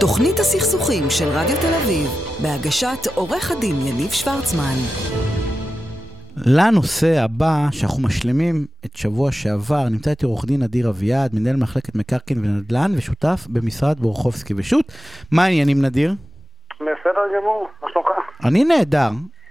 תוכנית הסכסוכים של רדיו תל אביב, בהגשת עורך הדין יניב שוורצמן. לנושא הבא, שאנחנו משלימים את שבוע שעבר, נמצא איתי עורך דין אדיר אביעד, מנהל מחלקת מקרקעין ונדל"ן ושותף במשרד בורחובסקי ושות'. מה העניינים נדיר? בסדר גמור, מה שלומך? אני נהדר.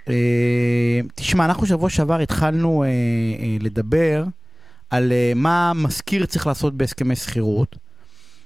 אה, תשמע, אנחנו שבוע שעבר התחלנו אה, אה, לדבר על אה, מה משכיר צריך לעשות בהסכמי שכירות.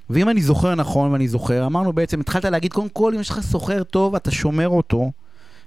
ואם אני זוכר נכון, ואני זוכר, אמרנו בעצם, התחלת להגיד, קודם כל, אם יש לך שוכר טוב, אתה שומר אותו.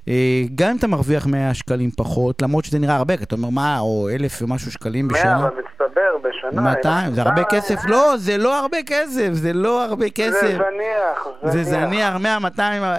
אה, גם אם אתה מרוויח 100 שקלים פחות, למרות שזה נראה הרבה, כי אתה אומר, מה, או אלף ומשהו שקלים 100, בשנה? אבל מצטבר בשנה. 200, זה הרבה כסף? לא, זה לא הרבה כסף, זה לא הרבה זה כסף. זניח, זה זניח, 100, 200, אה,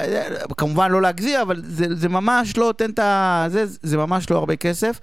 כמובן לא להגזיר, אבל זה, זה ממש לא נותן את ה... זה, זה ממש לא הרבה כסף.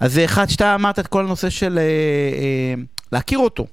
אז זה אחד שאתה אמרת את כל הנושא של אה, אה, להכיר אותו.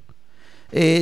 אה,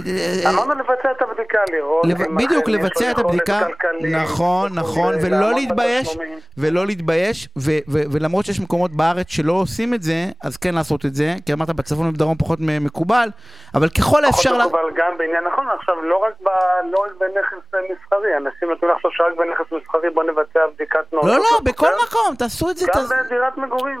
אה, אמרנו לבצע את הבדיקה, לראות לב- אם בדיוק, אכן יש לו לבצע את יכולת הבדיקה, כלכלית נכון, נכון, ולא לעמוד להתבייש. ולא להתבייש, ו- ו- ולמרות שיש מקומות בארץ שלא עושים את זה, אז כן לעשות את זה, כי אמרת בצפון ובדרום פחות מקובל, אבל ככל האפשר... פחות מקובל גם בעניין, נכון, עכשיו לא רק ב- לא רק בנכס אה, מסחרי, אנשים נתנו לחשוב שרק בנכס מסחרי בוא נבצע בדיקת נאות. לא, לא, בכל מקום, תעשו את זה. גם בדירת מגורים.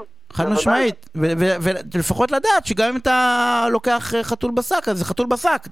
חד. משמעית, ולפחות לדעת שגם אם אתה לוקח אה, חתול בשק, אז זה חתול בשק.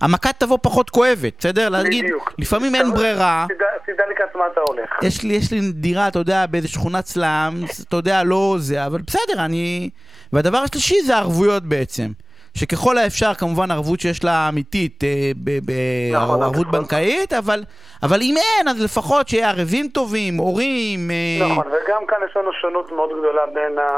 המכה תבוא פחות כואבת, בסדר? להגיד. לפעמים אין אתה- ברירה. תדע- לקראת מה אתה הולך. יש לי, דירה, אתה יודע, באיזה שכונת סלאם, אתה יודע, לא זה, אבל בסדר, אני... והדבר השלישי זה הערבויות בעצם. שככל האפשר, כמובן, ערבות שיש לה אמיתית, אה, ב- נכון, ערבות נכון. בנקאית, אבל, אבל אם אין, אז לפחות שיהיה ערבים טובים, הורים, אה, נכון, וגם כאן יש לנו שונות מאוד גדולה בין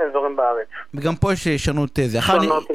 האזורים בארץ. וגם פה יש שונות אה, זה. אחר- שונות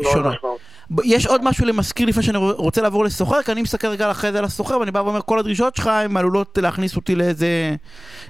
מאוד. ב- יש עוד משהו למזכיר לפני שאני רוצה לעבור לסוחר, כי אני מסתכל רגע אחרי זה על הסוחר, ואני בא ואומר, כל הדרישות שלך הן עלולות להכניס אותי לאיזה...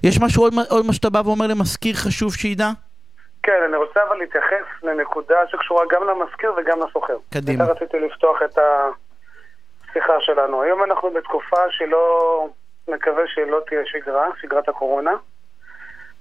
יש משהו עוד, עוד מה שאתה בא ואומר למזכיר חשוב שידע? כן, אני רוצה אבל להתייחס לנקודה שקשורה גם למזכיר וגם לסוחר. קדימה. אתה רציתי לפתוח את השיחה שלנו. היום אנחנו בתקופה שלא, נקווה שלא תהיה שגרה, שגרת הקורונה,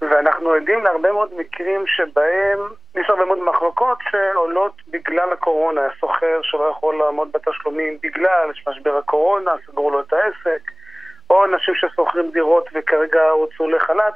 ואנחנו עדים להרבה מאוד מקרים שבהם יש הרבה מאוד מחלוקות שעולות בגלל הקורונה. הסוחר שלא יכול לעמוד בתשלומים בגלל משבר הקורונה, סגרו לו את העסק, או אנשים ששוכרים דירות וכרגע הוצאו לחל"ת.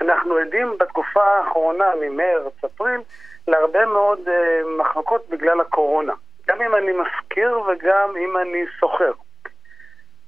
אנחנו עדים בתקופה האחרונה, ממרץ, אפריל, להרבה מאוד אה, מחלוקות בגלל הקורונה. גם אם אני משכיר וגם אם אני שוכר.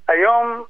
היום,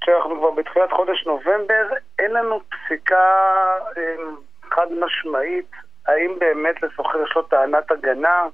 כשאנחנו כבר בתחילת חודש נובמבר, אין לנו פסיקה אה, חד משמעית האם באמת לשוכר יש לו טענת הגנה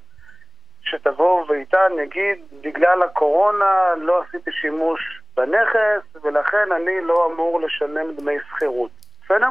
שתבוא ואיתה נגיד בגלל הקורונה לא עשיתי שימוש בנכס ולכן אני לא אמור לשלם דמי שכירות. בסדר?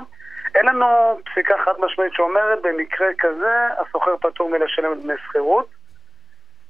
אין לנו פסיקה חד משמעית שאומרת במקרה כזה השוכר פטור מלשלם דמי שכירות.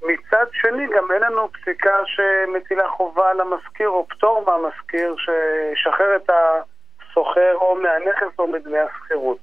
מצד שני גם אין לנו פסיקה שמטילה חובה על המשכיר או פטור מהמשכיר שישחרר את השוכר או מהנכס או מדמי השכירות.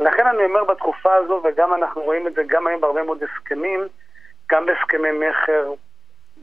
לכן אני אומר בתקופה הזו, וגם אנחנו רואים את זה גם היום בהרבה מאוד הסכמים, גם בהסכמי מכר,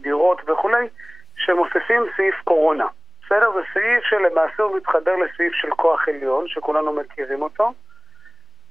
דירות וכולי, שמוסיפים סעיף קורונה. בסדר? זה סעיף שלמעשה הוא מתחבר לסעיף של כוח עליון, שכולנו מכירים אותו,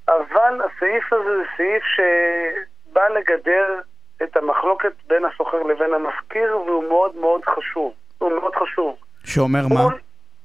אבל הסעיף הזה זה סעיף שבא לגדר את המחלוקת בין השוכר לבין המשכיר, והוא מאוד מאוד חשוב. הוא מאוד חשוב. שאומר מה? הוא,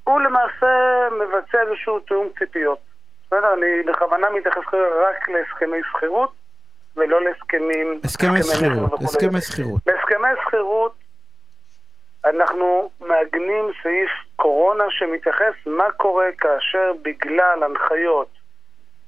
הוא למעשה מבצע איזשהו תיאום ציפיות. בסדר? אני בכוונה מתייחס רק להסכמי שכירות, ולא להסכמים... הסכמי שכירות. הסכמי שכירות. בהסכמי שכירות אנחנו מעגנים סעיף קורונה שמתייחס מה קורה כאשר בגלל הנחיות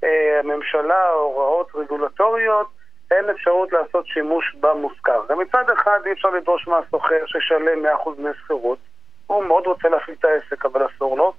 אה, הממשלה או הוראות רגולטוריות אין אפשרות לעשות שימוש במושכר. ומצד אחד אי אפשר לדרוש מהסוחר שישלם 100% דמי שכירות. הוא מאוד רוצה להפעיל את העסק אבל אסור לו.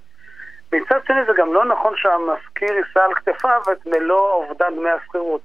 מצד שני זה גם לא נכון שהמשכיר יישא על כתפיו את מלוא אובדן דמי השכירות.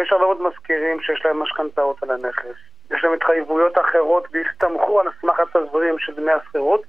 יש הרבה מאוד משכירים שיש להם משכנתאות על הנכס. יש להם התחייבויות אחרות והסתמכו על סמך התזרים של דמי השכירות.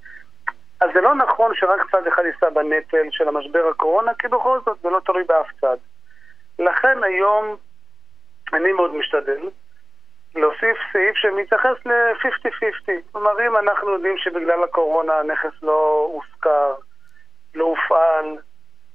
אז זה לא נכון שרק צד אחד יישא בנטל של המשבר הקורונה, כי בכל זאת זה לא תלוי באף צד. לכן היום אני מאוד משתדל להוסיף סעיף שמתייחס ל-50-50. כלומר, אם אנחנו יודעים שבגלל הקורונה הנכס לא הושכר, לא הופעל,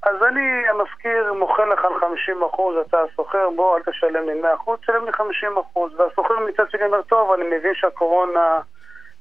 אז אני, המשכיר, מוכר לך על 50 אחוז, אתה השוכר, בוא, אל תשלם לי 100 אחוז, תשלם לי 50 אחוז. והשוכר מצד שני אומר, טוב, אני מבין שהקורונה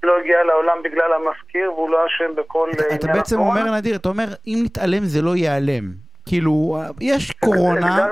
לא הגיע לעולם בגלל המשכיר והוא לא אשם בכל אתה עניין בעצם הקורונה. אומר, נדיר, אתה אומר, אם נתעלם זה לא ייעלם. כאילו, יש קורונה,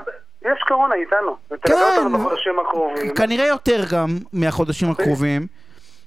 יש קורונה איתנו. כן, ותלווה אותנו בחודשים הקרובים. כנראה יותר גם מהחודשים הקרובים.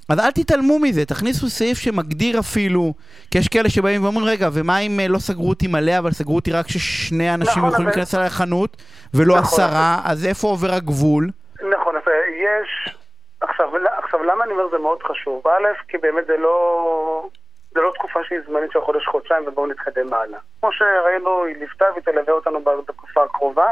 אז אל תתעלמו מזה, תכניסו סעיף שמגדיר אפילו, כי יש כאלה שבאים ואומרים, רגע, ומה אם אה, לא סגרו אותי מלא, אבל סגרו אותי רק כששני אנשים נכון, יכולים אבל- להיכנס אליי לחנות, ולא נכון, עשרה, אז איפה עובר הגבול? נכון, אז אה, יש... עכשיו, עכשיו, למה אני אומר זה מאוד חשוב? א', כי באמת זה לא... זה לא תקופה שהיא זמנית של חודש-חודשיים ובואו נתקדם הלאה. כמו שראינו, היא ליוותה והיא תלווה אותנו בתקופה הקרובה.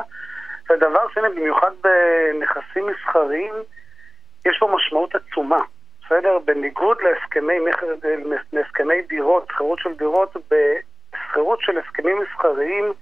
ודבר שני, במיוחד בנכסים מסחריים, יש פה משמעות עצומה, בסדר? בניגוד להסכמי, להסכמי דירות, שכירות של דירות, בשכירות של הסכמים מסחריים,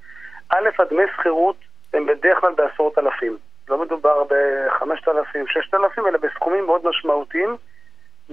א', הדמי שכירות הם בדרך כלל בעשרות אלפים. לא מדובר ב-5,000, 6,000, אלא בסכומים מאוד משמעותיים.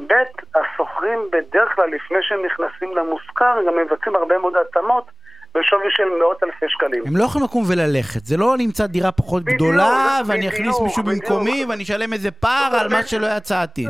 ב', השוכרים בדרך כלל, לפני שהם נכנסים למושכר, גם מבצעים הרבה מאוד התאמות בשווי של מאות אלפי שקלים. הם לא יכולים לקום וללכת, זה לא נמצא דירה פחות בדיוק, גדולה, ואני בדיוק, אכניס מישהו בדיוק. במקומי, ואני אשלם איזה פער על מה שלא יצאתי.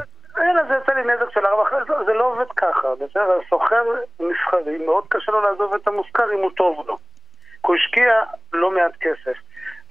זה יוצא לי נזק של ארבע, זה, זה לא עובד ככה. בסדר, סוחר מסחרי, מאוד קשה לו לעזוב את המושכר אם הוא טוב לו. הוא השקיע לא מעט כסף.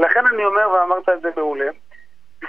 לכן אני אומר, ואמרת את זה מעולה,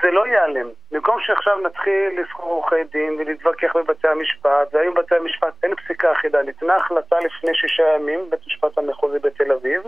זה לא ייעלם. במקום שעכשיו נתחיל לסחור עורכי דין ולהתווכח בבתי המשפט, והיום בבתי המשפט אין פסיקה אחידה, ניתנה החלטה לפני שישה ימים, בית המשפט המחוזי בתל אביב,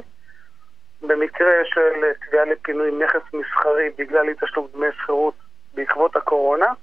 במקרה של תביעה לפינוי נכס מסחרי בגלל אי תשלום דמי שכירות בעקבות הקורונה.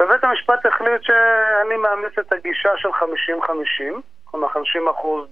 ובית המשפט החליט שאני מאמץ את הגישה של 50-50, כלומר 50%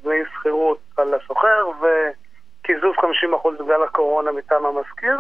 דמי שכירות על השוכר וקיזוז 50% בגלל הקורונה מטעם המזכיר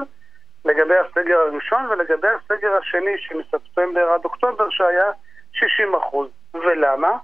לגבי הסגר הראשון ולגבי הסגר השני שמספטמבר עד אוקטובר שהיה 60%. ולמה?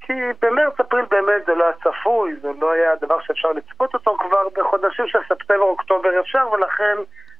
כי במרץ-אפריל באמת זה לא היה צפוי, זה לא היה דבר שאפשר לצפות אותו כבר בחודשים של ספטמבר-אוקטובר אפשר ולכן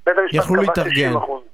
בית המשפט קבע להתארגן. 60%.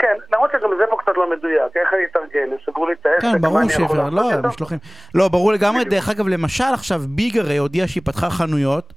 כן, למרות שגם זה פה קצת לא מדויק, איך אני אתארגן? סגרו לי את העסק, כן, ברור שאפשר, לא, איתו? משלוחים. לא, ברור לגמרי, דרך אגב, למשל עכשיו ביג הרי הודיעה שהיא פתחה חנויות,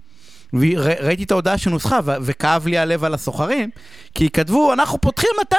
וראיתי את ההודעה שנוסחה, ו- וכאב לי הלב על הסוחרים, כי כתבו, אנחנו פותחים, אתם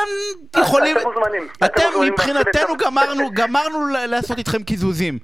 יכולים... אתם מוזמנים. אתם מבחינתנו גמרנו, גמרנו לעשות איתכם קיזוזים.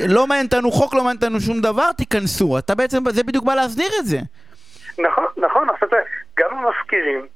לא מעניין אותנו חוק, לא מעניין אותנו שום דבר, תיכנסו. אתה בעצם, זה בדיוק בא להסדיר את זה. נכון, נכון, עכשיו תראה, גם המזכירים,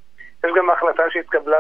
יש גם החלטה שהתקבלה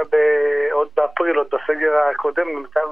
עוד באפריל, עוד בסגר הקודם, למיטב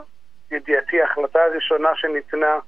ידיעתי, ההחלטה הראשונה שניתנה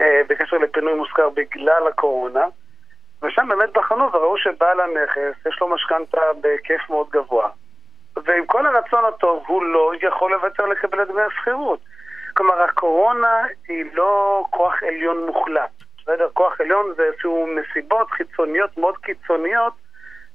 אה, בקשר לפינוי מושכר בגלל הקורונה, ושם באמת בחנו וראו שבעל הנכס, יש לו משכנתה בהיקף מאוד גבוה. ועם כל הרצון הטוב, הוא לא יכול לוותר לקבל את דמי השכירות. כלומר, הקורונה היא לא כוח עליון מוחלט. בסדר? כוח עליון זה איזשהו נסיבות חיצוניות מאוד קיצוניות,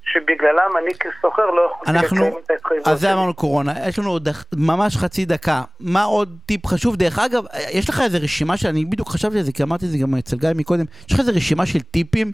שבגללם אני כסוחר לא יכול אנחנו, לקיים את ההתחייבות אז זה. אמרנו קורונה, יש לנו עוד ממש חצי דקה. מה עוד טיפ חשוב? דרך אגב, יש לך איזה רשימה שאני בדיוק חשבתי על זה, כי אמרתי את זה גם אצל גיא מקודם, יש לך איזה רשימה של טיפים?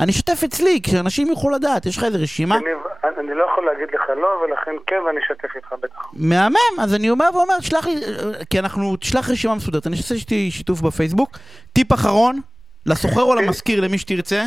אני אשתף אצלי, כשאנשים יוכלו לדעת, יש לך איזה רשימה? אני, אני לא יכול להגיד לך לא, ולכן כן, ואני אשתף איתך בטח. מהמם, אז אני אומר ואומר, תשלח לי, כי אנחנו, תשלח רשימה מסודרת, אני אעשה שיתוף בפייסבוק. טיפ אחרון, לסוחר או למשכיר, למי שתרצה,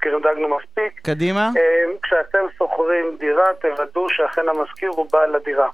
למזכירים דאגנו מספיק. קדימה. אה, כשאתם שוכרים דירה, תוודאו שאכן המשכיר הוא בעל הדירה.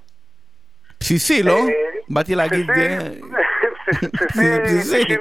בסיסי, לא? אה, באתי להגיד... בסיסי, אה, בסיסי, בסיסי.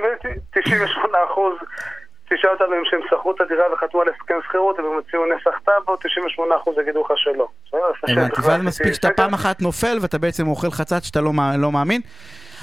98 אחוז, תשאל אותם אם שהם שכרו את הדירה וחתמו על הסכם שכירות, הם יוציאו נסח טאבו, 98 אחוז יגידו לך שלא. הבנתי, ואז מספיק שאתה פעם אחת נופל ואתה בעצם אוכל חצץ שאתה לא לא מאמין.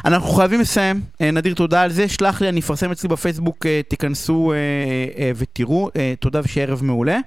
אנחנו חייבים לסיים, אה, נדיר תודה על זה, שלח לי, אני אפרסם אצלי בפייסבוק, אה, תיכנסו אה, ותראו, תודה ושיהיה ערב מעולה.